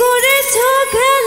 করেছ খেলা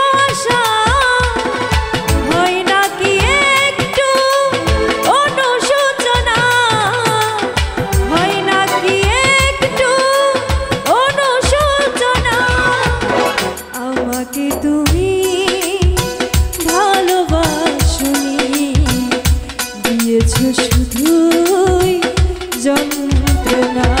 tonight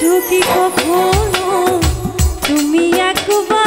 কি কখনো? তুমি একবার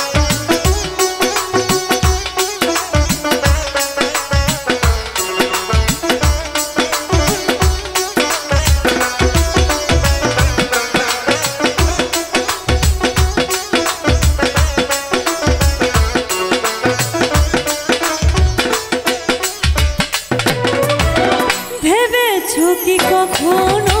দেখেছ কখনো?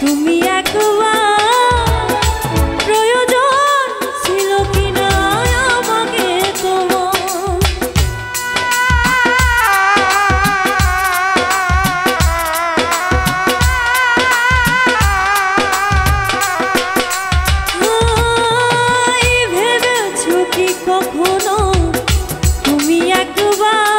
তুমি একবার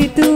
Espírito